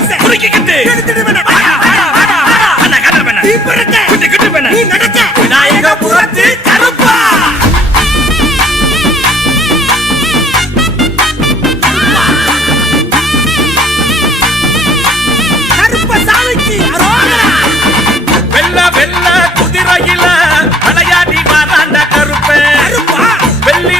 dice? ¡Por aquí que te!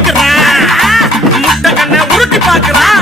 பாக்குறான் முட்டை கண்ணை உருட்டி பாக்குறான்